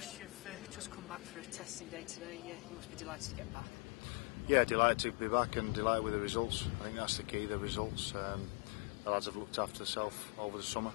Josh, you've uh, just come back for a testing day today. Yeah, you must be delighted to get back. Yeah, delighted to be back and delighted with the results. I think that's the key, the results. Um, the lads have looked after themselves over the summer.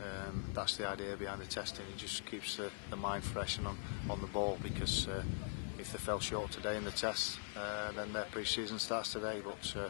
Um, that's the idea behind the testing. It just keeps the, the mind fresh and on, on the ball because uh, if they fell short today in the test, uh, then their pre-season starts today. But uh,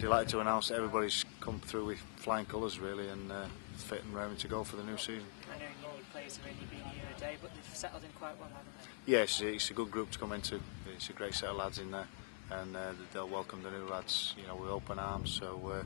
delighted to announce that everybody's come through with flying colours really and uh, fit and raring to go for the new season. I know your players have only been here a day, but they've settled in quite well, haven't they? Yeah, it's, it's a good group to come into. It's a great set of lads in there, and uh, they'll welcome the new lads, you know, with open arms. So uh,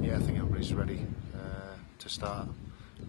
yeah, I think everybody's ready uh, to start,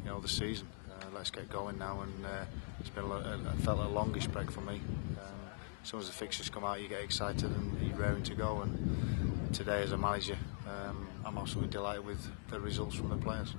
you know, the season. Uh, let's get going now, and uh, it's been a, a, felt a longish break for me. Um, as soon as the fixtures come out, you get excited and you're raring to go. And today, as a manager, um, I'm absolutely delighted with the results from the players.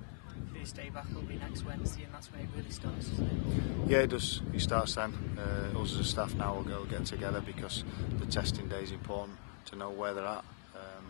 First day back will be next Wednesday, and that's when it really starts, isn't it? Yeah, it does. It starts then. Uh, us as a staff now will go get together because the testing day is important to know where they're at. Um,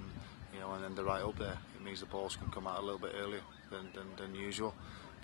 you know, and then they're right up there. It means the balls can come out a little bit earlier than, than, than usual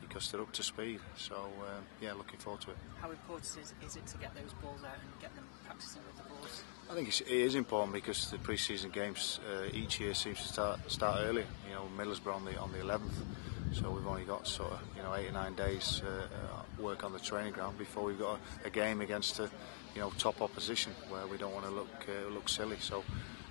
because they're up to speed. So uh, yeah, looking forward to it. How important is, is it to get those balls out and get them practicing with the balls? I think it's, it is important because the pre-season games uh, each year seems to start start early. You know, Middlesbrough on the on the 11th, so we've only got sort of you know eight or nine days uh, uh, work on the training ground before we've got a, a game against a you know top opposition where we don't want to look uh, look silly. So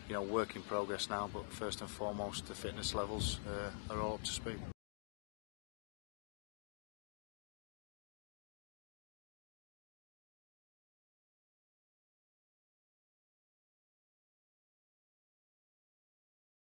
you know, work in progress now, but first and foremost, the fitness levels uh, are all up to speed.